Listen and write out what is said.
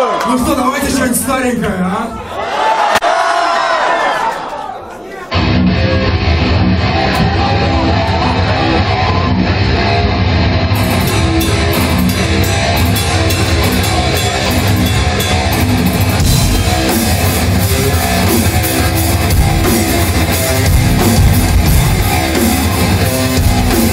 Ну что, давайте что-нибудь старенькое, а?